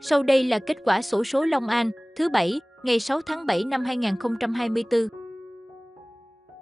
Sau đây là kết quả sổ số Long An thứ bảy ngày 6 tháng 7 năm 2024.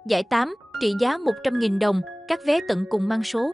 Giải 8, trị giá 100.000 đồng, các vé tận cùng mang số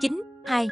9, 2.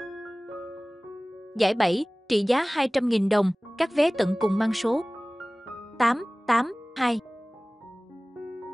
Giải 7, trị giá 200.000 đồng, các vé tận cùng mang số 8, 8, 2.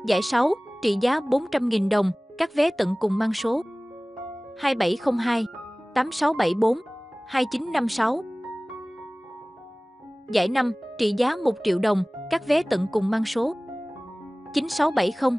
Giải 6, trị giá 400.000 đồng, các vé tận cùng mang số 2702, 8674, 2956. Giải 5, trị giá 1 triệu đồng, các vé tận cùng mang số 9670.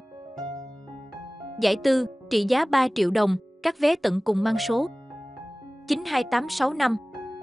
Giải 4, trị giá 3 triệu đồng, các vé tận cùng mang số 92865,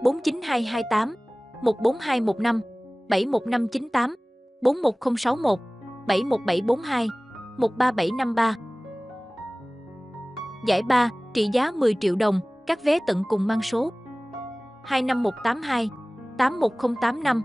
49228, 14215, 71598, 41061, 71742, 13753. Giải 3, trị giá 10 triệu đồng, các vé tận cùng mang số 25182, 81085.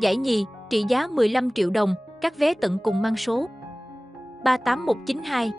Giải nhì, trị giá 15 triệu đồng, các vé tận cùng mang số 38192.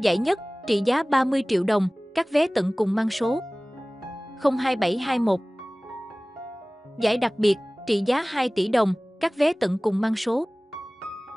Giải nhất, trị giá 30 triệu đồng, các vé tận cùng mang số 02721. Giải đặc biệt, trị giá 2 tỷ đồng, các vé tận cùng mang số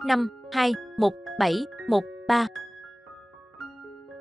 5, 2, 1, 7, 1, 3.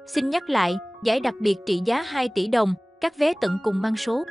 Xin nhắc lại, giải đặc biệt trị giá 2 tỷ đồng, các vé tận cùng mang số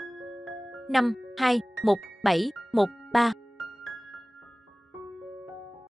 5, 2, 1, 7, 1, 3.